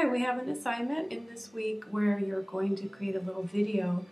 Hi, we have an assignment in this week where you're going to create a little video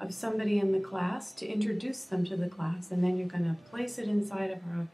of somebody in the class to introduce them to the class and then you're going to place it inside of our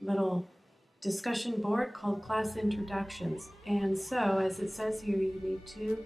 little discussion board called class introductions. And so as it says here you need to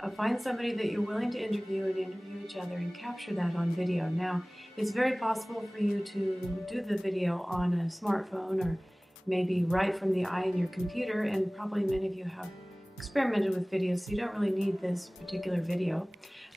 uh, find somebody that you're willing to interview and interview each other and capture that on video. Now it's very possible for you to do the video on a smartphone or maybe right from the eye in your computer and probably many of you have experimented with videos, so you don't really need this particular video.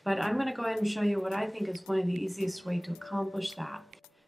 But I'm going to go ahead and show you what I think is one of the easiest way to accomplish that.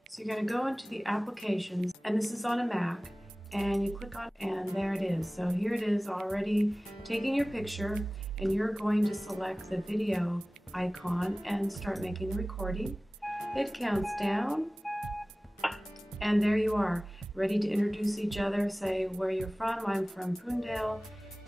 So you're going to go into the applications, and this is on a Mac, and you click on, and there it is. So here it is already taking your picture, and you're going to select the video icon and start making the recording. It counts down, and there you are, ready to introduce each other, say where you're from. I'm from Poondale,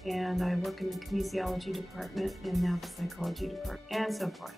and I work in the kinesiology department and now the psychology department and so forth.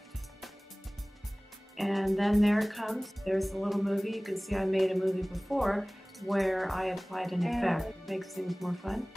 And then there it comes. There's a little movie. You can see I made a movie before where I applied an effect. It Makes things more fun.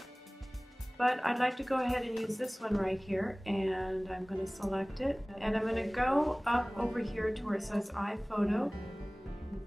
But I'd like to go ahead and use this one right here and I'm going to select it and I'm going to go up over here to where it says iPhoto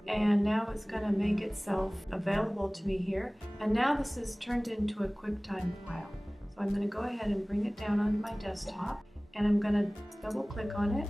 and now it's going to make itself available to me here and now this is turned into a QuickTime file. So I'm going to go ahead and bring it down onto my desktop and I'm going to double click on it.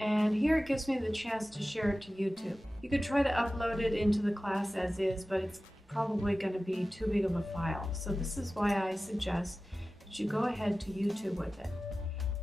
And here it gives me the chance to share it to YouTube. You could try to upload it into the class as is, but it's probably going to be too big of a file. So this is why I suggest that you go ahead to YouTube with it.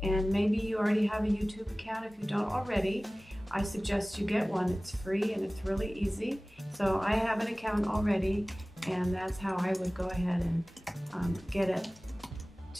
And maybe you already have a YouTube account. If you don't already, I suggest you get one. It's free and it's really easy. So I have an account already and that's how I would go ahead and um, get it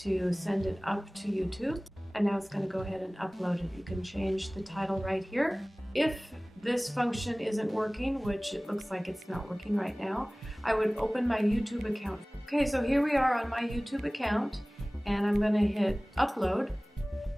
to send it up to YouTube. And now it's going to go ahead and upload it. You can change the title right here. If this function isn't working, which it looks like it's not working right now, I would open my YouTube account. Okay, so here we are on my YouTube account, and I'm going to hit upload,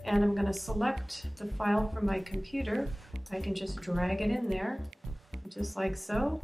and I'm going to select the file from my computer. I can just drag it in there, just like so.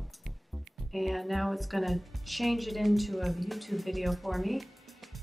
And now it's going to change it into a YouTube video for me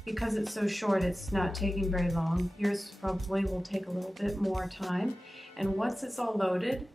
because it's so short, it's not taking very long. Yours probably will take a little bit more time. And once it's all loaded,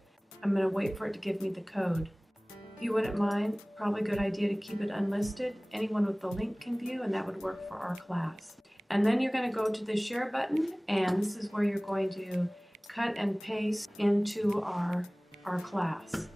I'm going to wait for it to give me the code. If you wouldn't mind, probably a good idea to keep it unlisted. Anyone with the link can view, and that would work for our class. And then you're going to go to the share button, and this is where you're going to cut and paste into our, our class.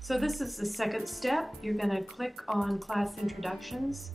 So this is the second step. You're going to click on class introductions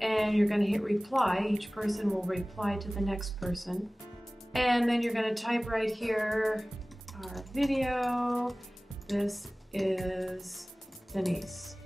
and you're going to hit reply. Each person will reply to the next person. And then you're going to type right here our video. This is Denise.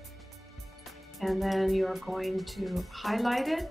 And then you're going to highlight it,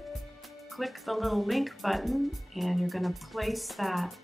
click the little link button, and you're going to place that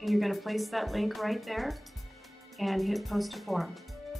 and you're going to place that link right there and hit post to forum.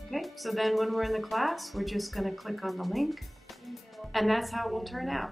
Okay, so then when we're in the class, we're just going to click on the link and that's how it will turn out.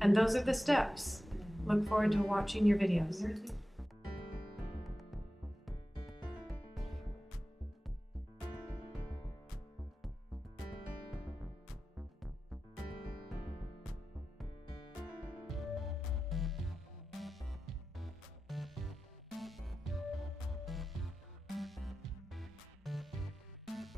And those are the steps. Look forward to watching your videos.